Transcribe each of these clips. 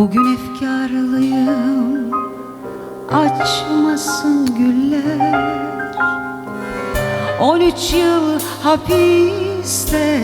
Bugün efkarlıyım açmasın güller On üç yıl hapiste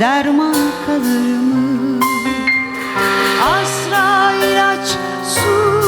derman kalır mı? Asra ilaç susuz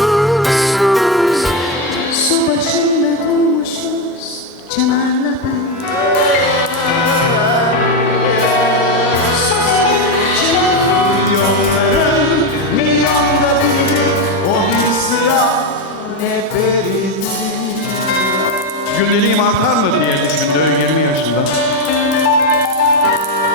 Gündeliğim artar mı diye düşündü 20 yaşında.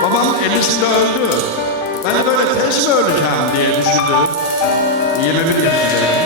Babam 50'sinde öldü. Ben böyle tez mi öleceğim diye düşündü. 21 yaşındayım.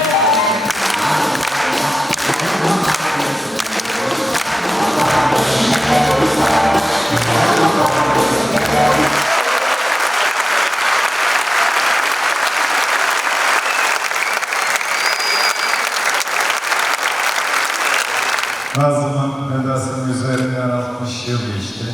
Nazım'ın vedasının üzerinden 60 yıl geçti.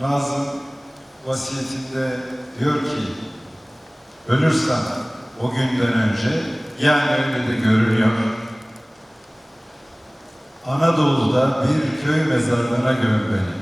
Nazım vasiyetinde diyor ki, ölürsem o günden önce, yani öyle de görünüyor, Anadolu'da bir köy mezarlığına göm beni.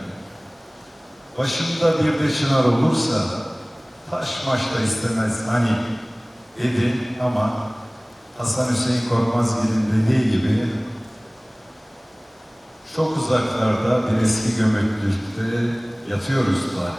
Başımda bir de çınar olursa, taş maç da istemez hani dedi ama Hasan Hüseyin Korkmazgil'in dediği gibi çok uzaklarda bir eski gömüklükte yatıyoruz da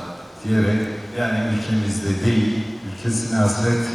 diyerek yani ülkemizde değil, ülkesine hasret,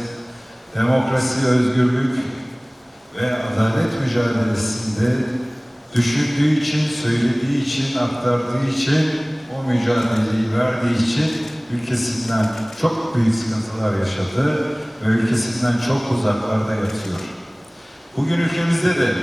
demokrasi, özgürlük ve adalet mücadelesinde düşündüğü için, söylediği için, aktardığı için, o mücadeleyi verdiği için ülkesinden çok büyük sıkıntılar yaşadı ve ülkesinden çok uzaklarda yatıyor. Bugün ülkemizde de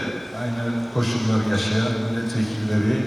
aynı koşulları yaşayan milletvekilleri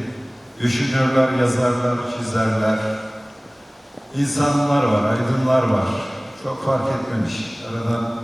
düşünürler, yazarlar, çizerler, insanlar var, aydınlar var. Çok fark etmemiş. Aradan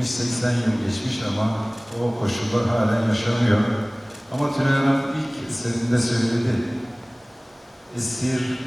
70-80 yıl geçmiş ama o koşullar halen yaşanıyor. Ama Tülay Hanım ilk eserinde söyledi. Esir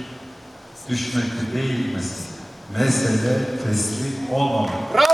düşmekte değil mesele. Mesele teslim olmamak.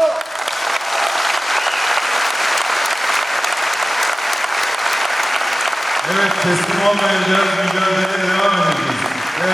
Evet teslim olmayacağız, mücadeleye devam edeceğiz. Ve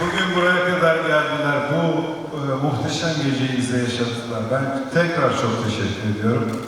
bugün buraya kadar geldiler, bu e, muhteşem geceyi bize yaşattılar. Ben tekrar çok teşekkür ediyorum.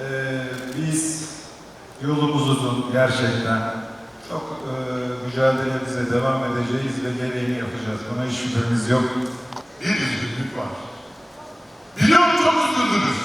E, biz yolumuz uzun gerçekten. Çok e, mücadelemize devam edeceğiz ve gereğini yapacağız. Buna hiç şüphemiz yok. bir üzgünlük var. Biliyorum çok üzüldünüz.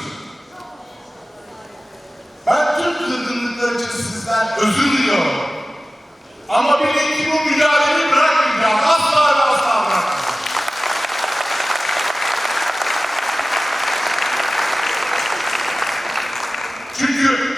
Ben tüm kırgınlıklar için sizden özür diliyorum. Ama bilin ki bu mücadeleyi bırakmayacağım. Asla ve asla. Çünkü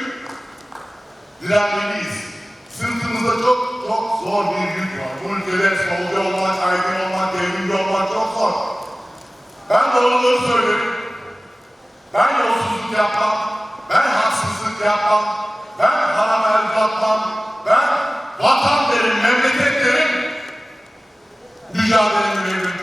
direnmeliyiz. Sırtımızda çok çok zor bir yük var. Bu ülkede solcu olmak, aydın olmak, devrimci olmak çok zor. Ben doğruları söylerim. Ben yolsuzluk yapmam. Ben haksızlık yapmam.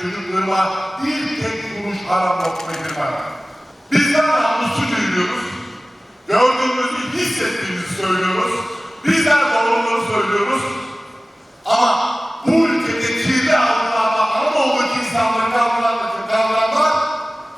Çocuklarıma. Bir tek kuruş lokma yedirmem. Bizden namuslu yürüyoruz. Gördüğümüzü, hissettiğimizi söylüyoruz. Bizler doğruları söylüyoruz. Ama bu ülkede kirli algılarla Anadolu'daki insanları kaldıranlar, kaldıranlar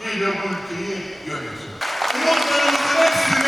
geliyor bu ülkeyi yönetiyor. Umutlarımızın hepsini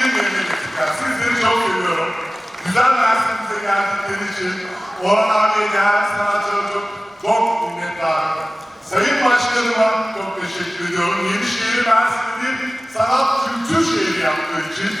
gün yerine getireceğiz. Sizleri çok seviyorum. Güzel Mersin'imize geldikleri için Orhan abiye değerli sanatçılara çok, minnettarım. Sayın Başkanıma çok teşekkür ediyorum. Yenişehir Mersin'i bir sanat kültür şehri yaptığı için